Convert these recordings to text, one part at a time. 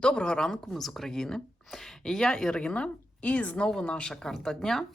Доброго ранку, ми з України. Я Ірина, і знову наша карта дня.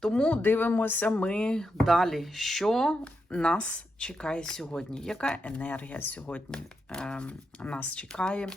Тому дивимося ми далі, що нас чекає сьогодні. Яка енергія сьогодні ем, нас чекає?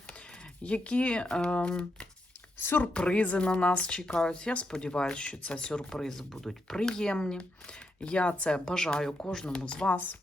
Які ем, сюрпризи на нас чекають? Я сподіваюся, що ці сюрпризи будуть приємні. Я це бажаю кожному з вас.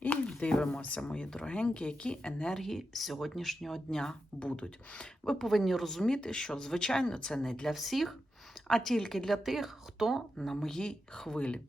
І дивимося, мої дорогенькі, які енергії сьогоднішнього дня будуть. Ви повинні розуміти, що, звичайно, це не для всіх, а тільки для тих, хто на моїй хвилі.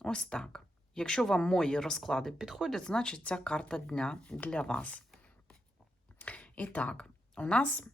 Ось так. Якщо вам мої розклади підходять, значить ця карта дня для вас. І так, у нас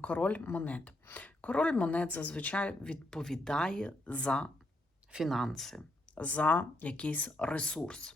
король монет. Король монет зазвичай відповідає за фінанси, за якийсь ресурс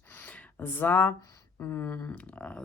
за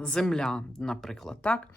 земля, наприклад. так?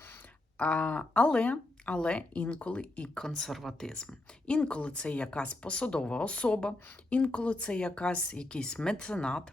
Але, але інколи і консерватизм. Інколи це якась посадова особа, інколи це якась, якийсь меценат,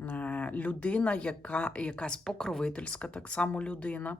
е, людина, яка, якась покровительська так само людина.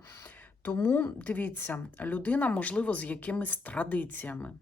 Тому дивіться, людина, можливо, з якимись традиціями.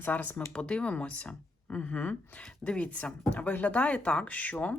Зараз ми подивимося. Угу. Дивіться, виглядає так, що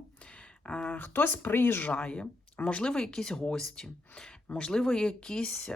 Хтось приїжджає, можливо, якісь гості, можливо, якісь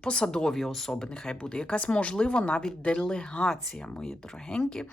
посадові особи, нехай буде, якась, можливо, навіть делегація, мої дорогенькі.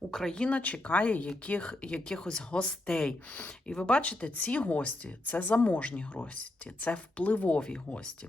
Україна чекає яких, якихось гостей. І ви бачите, ці гості це заможні гості, це впливові гості.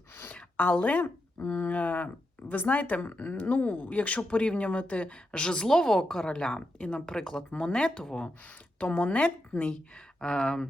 Але. е, Ви знаєте, ну, якщо порівнювати жезлового короля і, наприклад, монетового, то монетний е, е,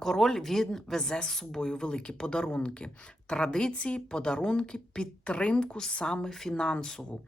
король він везе з собою великі подарунки, традиції, подарунки, підтримку саме фінансову.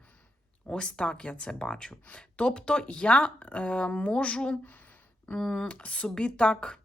Ось так я це бачу. Тобто я е, можу собі так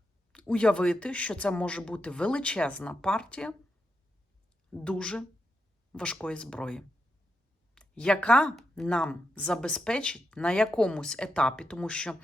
уявити, що це може бути величезна партія дуже важкої зброї яка нам забезпечить на якомусь етапі, тому що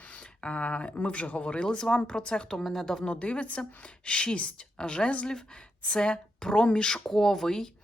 е, ми вже говорили з вами про це, хто мене давно дивиться. Шість жезлів це проміжковий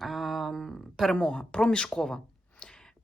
е, перемога. Проміжкова.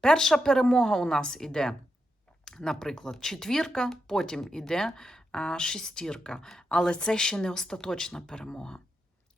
Перша перемога у нас іде, наприклад, четвірка, потім іде е, шестірка. Але це ще не остаточна перемога.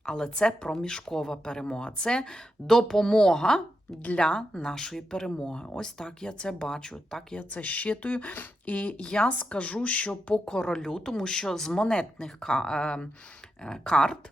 Але це проміжкова перемога. Це допомога для нашої перемоги. Ось так я це бачу, так я це щитую. І я скажу, що по королю, тому що з монетних е, е, карт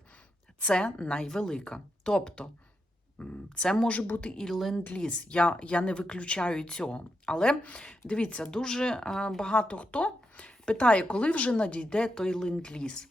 це найвелика. Тобто це може бути і ленд-ліз. Я, я не виключаю цього. Але дивіться, дуже е, багато хто питає, коли вже надійде той ленд-ліз.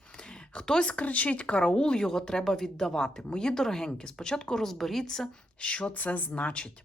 Хтось кричить, караул, його треба віддавати. Мої дорогенькі, спочатку розберіться, що це значить.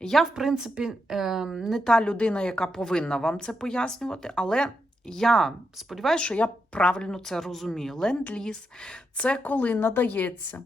Я, в принципі, е, не та людина, яка повинна вам це пояснювати, але я сподіваюся, що я правильно це розумію. Ленд-ліз – це коли надається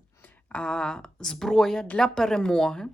зброя для перемоги.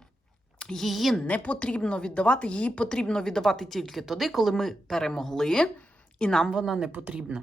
Її не потрібно віддавати, її потрібно віддавати тільки тоді, коли ми перемогли, і нам вона не потрібна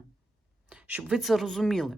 щоб ви це розуміли.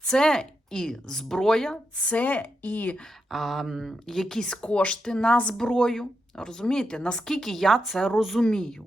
Це і зброя, це і а, якісь кошти на зброю. Розумієте, наскільки я це розумію.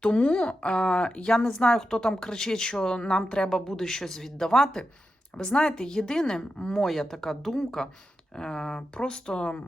Тому а, я не знаю, хто там кричить, що нам треба буде щось віддавати. Ви знаєте, єдине моя така думка, е, просто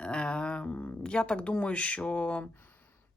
е, я так думаю, що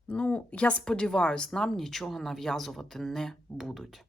ну, я сподіваюся, нам нічого нав'язувати не будуть.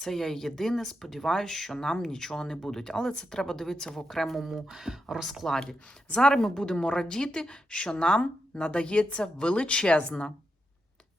Це я єдине сподіваюся, що нам нічого не будуть. Але це треба дивитися в окремому розкладі. Зараз ми будемо радіти, що нам надається величезна.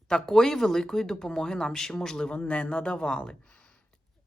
Такої великої допомоги нам ще, можливо, не надавали.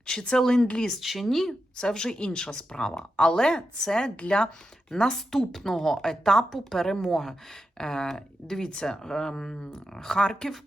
Чи це ленд-ліз, чи ні, це вже інша справа. Але це для наступного етапу перемоги. Е, дивіться, ем, Харків,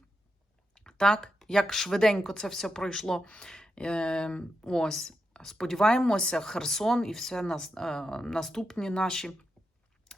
так, як швиденько це все пройшло. Е, ось, сподіваємося, Херсон і все нас, е, наступні наші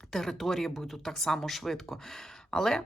території будуть так само швидко. Але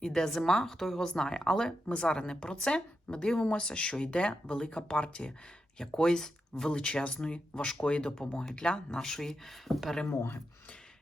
іде зима, хто його знає. Але ми зараз не про це. Ми дивимося, що йде велика партія якоїсь величезної важкої допомоги для нашої перемоги.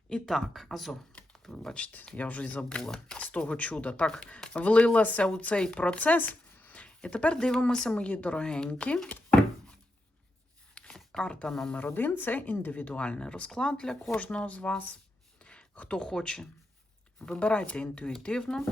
І так, азо, бачите, я вже й забула з того чуда. Так влилася у цей процес. І тепер дивимося, мої дорогенькі. Карта номер один це індивідуальний розклад для кожного з вас. Хто хоче, вибирайте інтуїтивно.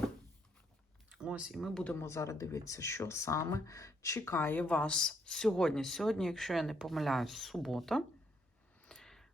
Ось, і ми будемо зараз дивитися, що саме чекає вас сьогодні. Сьогодні, якщо я не помиляюсь, субота.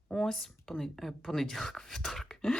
Ось, е, понеділок, вівторок.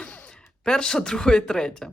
Перша, друга і третя.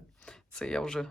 Це я вже.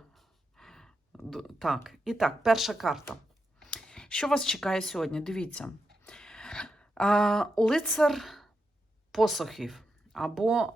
Так, і так, перша карта. Що вас чекає сьогодні? Дивіться. А, лицар посохів або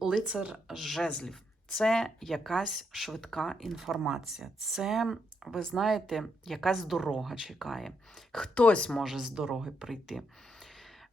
лицар жезлів. Це якась швидка інформація. Це, ви знаєте, якась дорога чекає. Хтось може з дороги прийти.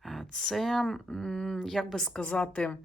Е, Це, як би сказати,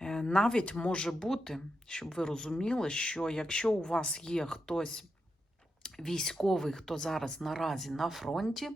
е, навіть може бути, щоб ви розуміли, що якщо у вас є хтось військовий, хто зараз наразі на фронті,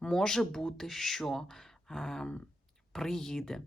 може бути, що е, приїде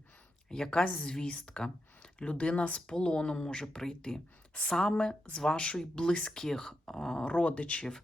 якась звістка, людина з полону може прийти, саме з ваших близьких е, родичів,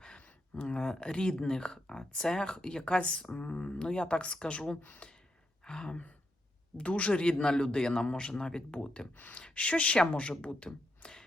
е, рідних. Це якась, ну я так скажу, дуже рідна людина може навіть бути. Що ще може бути?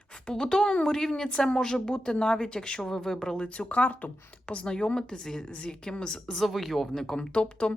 В побутовому рівні це може бути навіть, якщо ви вибрали цю карту, познайомитися з, якимось завойовником, тобто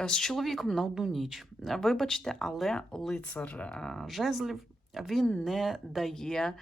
е, з чоловіком на одну ніч. Вибачте, але лицар е, жезлів він не дає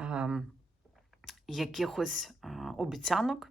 е, якихось е, обіцянок.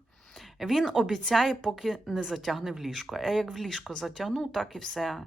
Він обіцяє, поки не затягне в ліжко. А як в ліжко затягнув, так і все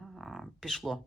пішло.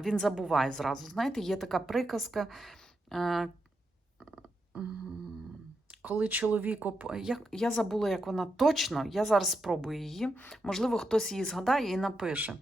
Він забуває зразу. Знаєте, є така приказка. Коли чоловік оп... я, я забула, як вона точно, я зараз спробую її. Можливо, хтось її згадає і напише.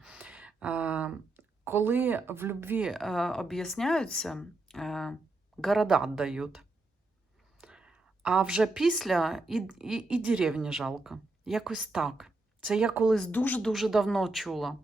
Е, Коли в любві е, об'ясняються, е, города дають. А вже після і, і, і деревні жалко. Якось так. Це я колись дуже-дуже давно чула.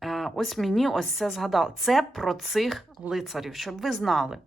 Е, Ось мені ось це згадало. Це про цих лицарів, щоб ви знали.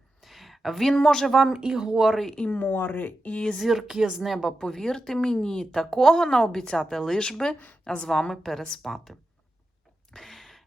Він може вам і гори, і море, і зірки з неба, повірте мені, такого наобіцяти, лиш би з вами переспати.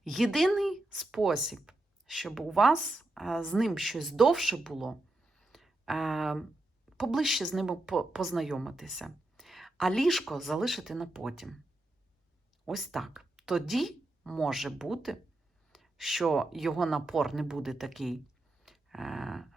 Єдиний спосіб, щоб у вас е, з ним щось довше було, е, поближче з ним познайомитися, а ліжко залишити на потім. Ось так. Тоді може бути, що його напор не буде такий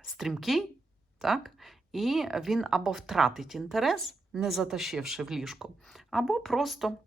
стрімкий, так? і він або втратить інтерес, не затащивши в ліжко, або просто,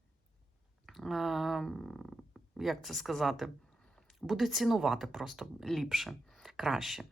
е, як це сказати, буде цінувати просто ліпше, краще.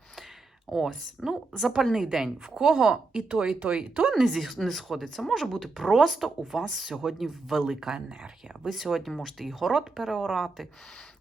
Ось, ну, запальний день. В кого і то, і то, і то не, зі- не сходиться. Може бути просто у вас сьогодні велика енергія. Ви сьогодні можете і город переорати,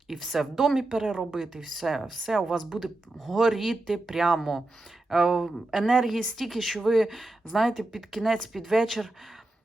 і все в домі переробити, і все, все у вас буде горіти прямо. Е, Енергії стільки, що ви, знаєте, під кінець, під вечір.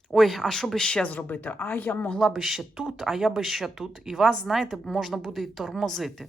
Ой, а що би ще зробити? А я могла би ще тут, а я би ще тут. І вас, знаєте, можна буде і тормозити.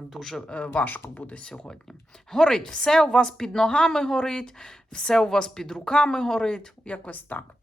Дуже е, важко буде сьогодні. Горить, все у вас під ногами горить, все у вас під руками горить. Якось так.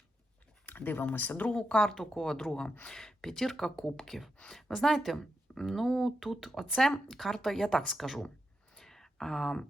Дивимося другу карту, кого друга п'ятірка кубків. Ви знаєте, ну тут оце карта, я так скажу,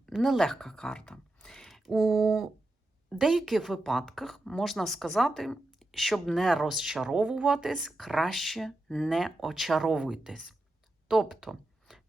нелегка карта. У деяких випадках можна сказати, щоб не розчаровуватись, краще не очаровуйтесь. Тобто,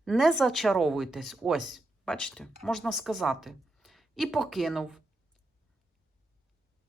не зачаровуйтесь, ось, бачите, можна сказати, і покинув.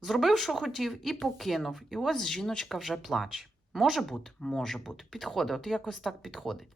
Зробив, що хотів, і покинув. І ось жіночка вже плаче. Може бути? Може бути. Підходить, от якось так підходить.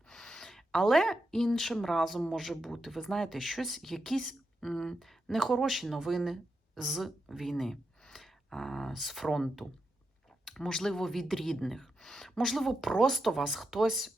Але іншим разом може бути, ви знаєте, щось, якісь нехороші новини з війни, з фронту, можливо, від рідних, можливо, просто вас хтось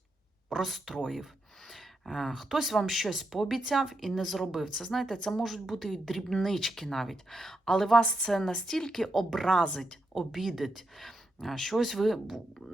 розстроїв. Хтось вам щось пообіцяв і не зробив. Це знаєте, це можуть бути і дрібнички навіть. Але вас це настільки образить, обідить, щось ви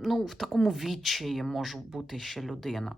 ну, в такому відчаї може бути ще людина.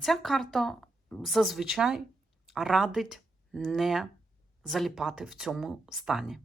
Ця карта зазвичай радить не заліпати в цьому стані.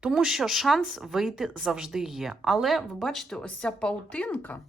Тому що шанс вийти завжди є. Але ви бачите, ось ця паутинка,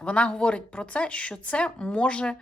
вона говорить про це, що це може,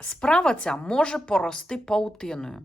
справа ця може порости паутиною.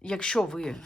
Якщо ви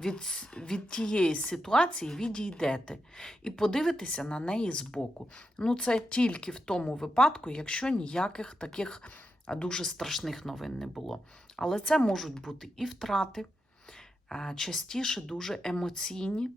від, від тієї ситуації відійдете і подивитеся на неї збоку. Ну, це тільки в тому випадку, якщо ніяких таких дуже страшних новин не було. Але це можуть бути і втрати, частіше дуже емоційні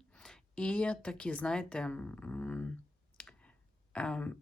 і такі, знаєте, ем,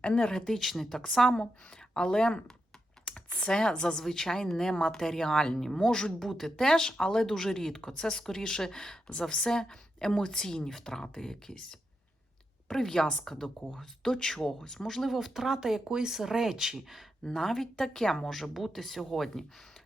енергетичні так само, але це зазвичай не матеріальні. Можуть бути теж, але дуже рідко. Це, скоріше за все, емоційні втрати якісь. Прив'язка до когось, до чогось, можливо, втрата якоїсь речі. Навіть таке може бути сьогодні.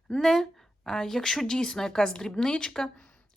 Не, е, якщо дійсно якась дрібничка,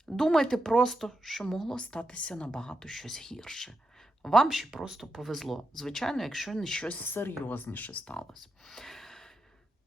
думайте просто, що могло статися набагато щось гірше. Вам ще просто повезло. Звичайно, якщо не щось серйозніше сталося.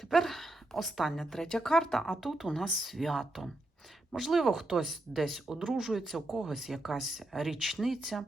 Тепер остання третя карта, а тут у нас свято. Можливо, хтось десь одружується, у когось якась річниця,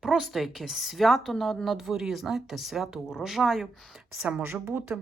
просто якесь свято на, на дворі, знаєте, свято урожаю, все може бути.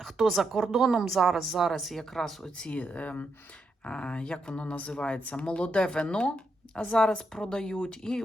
Хто за кордоном зараз, зараз якраз оці, е, е, як воно називається, молоде вино зараз продають і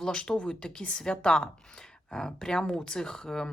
влаштовують такі свята е, прямо у цих. Е,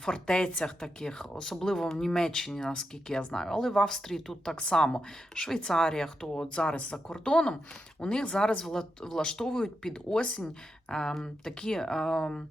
фортецях таких, особливо в Німеччині, наскільки я знаю, але в Австрії тут так само. Швейцарія, хто от зараз за кордоном, у них зараз влаштовують під осінь ем, такі, ем,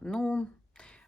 ну,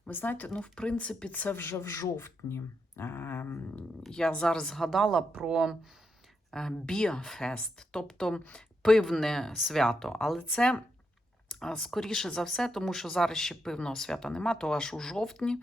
ви знаєте, ну, в принципі, це вже в жовтні. Ем, я зараз згадала про е, Біафест, тобто пивне свято, але це Скоріше за все, тому що зараз ще пивного свята нема, то аж у жовтні.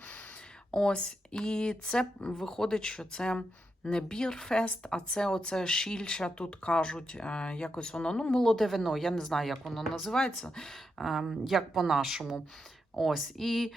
Ось. І це виходить, що це не бірфест, а це оце шільча, тут кажуть, е, якось воно, ну, молоде вино, я не знаю, як воно називається, е, як по-нашому. Ось. І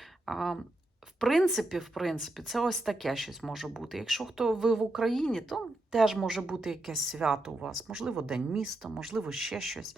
в принципі, в принципі, це ось таке щось може бути. Якщо хто ви в Україні, то теж може бути якесь свято у вас, можливо, День міста, можливо, ще щось.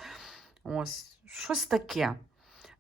Ось, щось таке.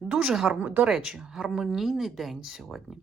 Дуже гарм... До речі, гармонійний день сьогодні.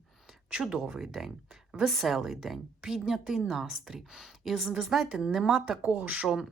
Чудовий день, веселий день, піднятий настрій. І ви знаєте, нема такого, що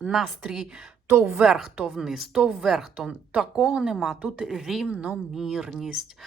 настрій то вверх, то вниз, то вверх, то. Такого нема. Тут рівномірність.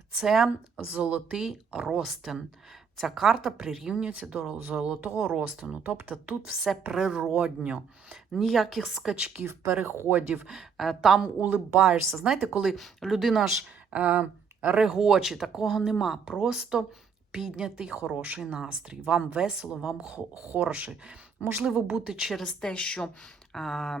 Це золотий ростин. Ця карта прирівнюється до золотого розтину. Тобто тут все природньо, ніяких скачків, переходів, е, там улибаєшся. Знаєте, коли людина ж е, регоче, такого нема. Просто піднятий хороший настрій. Вам весело, вам хо- хороше. Можливо, бути через те, що е,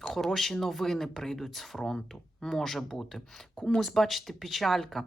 хороші новини прийдуть з фронту. Може бути. Комусь, бачите, печалька,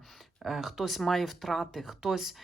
хтось має втрати, хтось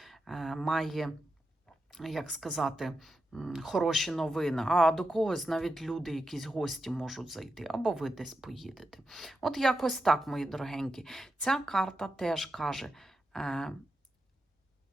має, як сказати, хороші новини, а до когось навіть люди, якісь гості можуть зайти, або ви десь поїдете. От якось так, мої дорогенькі. Ця карта теж каже: е,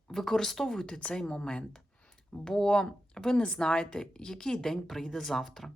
використовуйте цей момент, бо ви не знаєте, який день прийде завтра.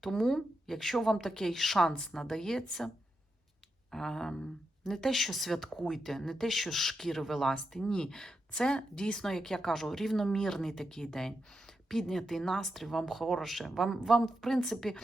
Тому, якщо вам такий шанс надається, ем, не те, що святкуйте, не те, що шкіри вилазьте, ні. Це дійсно, як я кажу, рівномірний такий день. Піднятий настрій, вам хороше. Вам, вам в принципі,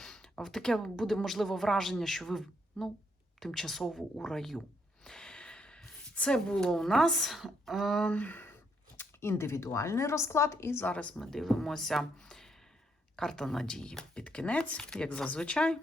таке буде можливо враження, що ви ну, тимчасово у раю. Це було у нас е, індивідуальний розклад, і зараз ми дивимося карта надії під кінець, як зазвичай.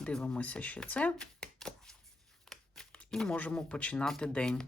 Дивимося ще це. І можемо починати день.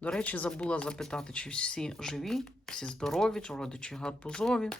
До речі, забула запитати, чи всі живі, всі здорові, чи родичі гарбузові.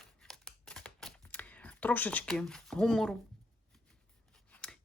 Трошечки гумору.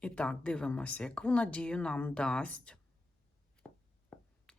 І так, дивимося, яку надію нам дасть.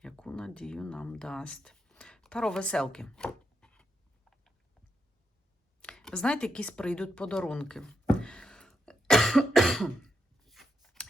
Яку надію нам дасть. Таро веселки. Знаєте, якісь прийдуть подарунки.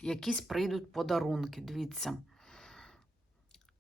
якісь прийдуть подарунки. Дивіться.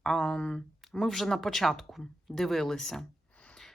А, Ми вже на початку дивилися,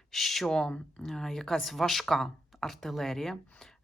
що е, якась важка артилерія,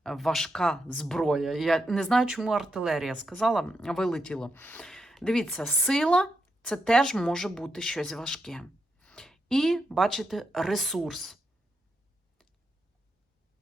важка зброя. Я не знаю, чому артилерія сказала, вилетіло. Дивіться, сила це теж може бути щось важке. І, бачите, ресурс.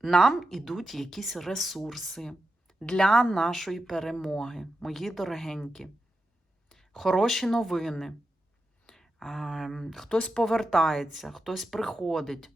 Нам ідуть якісь ресурси для нашої перемоги, мої дорогенькі. Хороші новини. А, Хтось повертається, хтось приходить.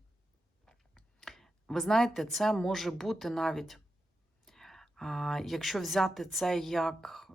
Ви знаєте, це може бути навіть, якщо взяти це як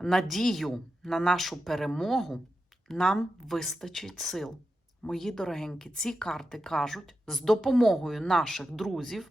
надію на нашу перемогу, нам вистачить сил. Мої дорогенькі, ці карти кажуть, з допомогою наших друзів.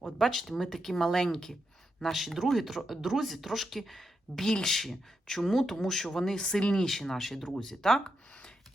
От бачите, ми такі маленькі. Наші другі, друзі трошки більші. Чому? Тому що вони сильніші, наші друзі, так?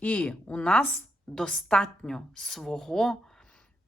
І у нас достатньо свого,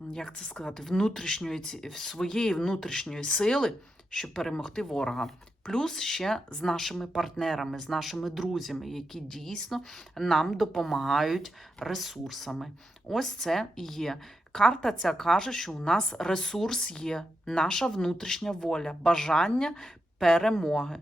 як це сказати, внутрішньої, своєї внутрішньої сили, щоб перемогти ворога. Плюс ще з нашими партнерами, з нашими друзями, які дійсно нам допомагають ресурсами. Ось це і є. Карта ця каже, що у нас ресурс є, наша внутрішня воля, бажання перемоги.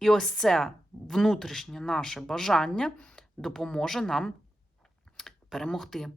І ось це внутрішнє наше бажання допоможе нам перемогти.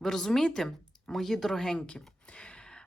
Ви розумієте, мої дорогенькі?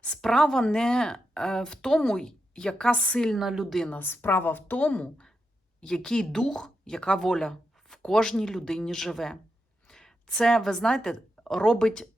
Справа не е, в тому, яка сильна людина. Справа в тому, який дух, яка воля в кожній людині живе. Це, ви знаєте, робить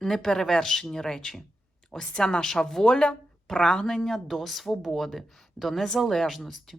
неперевершені речі. Ось ця наша воля, прагнення до свободи, до незалежності.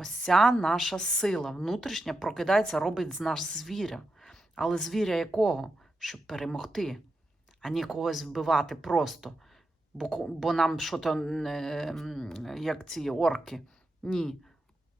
Ось ця наша сила внутрішня прокидається, робить з нас звіря. Але звіря якого? Щоб перемогти, а не когось вбивати просто. Бо, бо нам що то як ці орки. Ні.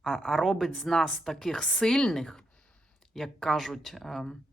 А, а робить з нас таких сильних, як кажуть, ем,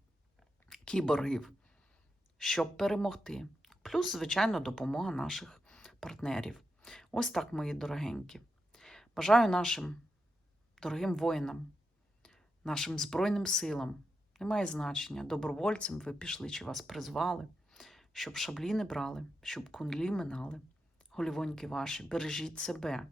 кіборгів, щоб перемогти. Плюс, звичайно, допомога наших партнерів. Ось так, мої дорогенькі. Бажаю нашим дорогим воїнам, нашим Збройним силам. Немає значення, добровольцям ви пішли чи вас призвали, щоб шаблі не брали, щоб кунлі минали. Голівоньки ваші, бережіть себе.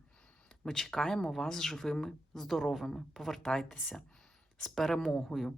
Ми чекаємо вас живими, здоровими. Повертайтеся з перемогою.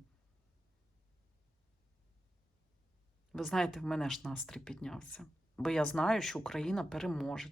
Ви знаєте, в мене ж настрій піднявся, бо я знаю, що Україна переможе.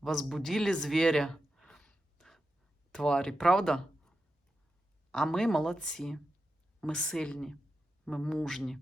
Вас Возбудили звіря, тварі, правда? А ми молодці, ми сильні, ми мужні.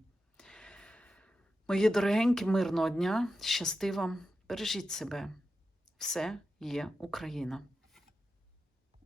Мої дорогенькі, мирного дня, щасти вам, бережіть себе. Все є Україна.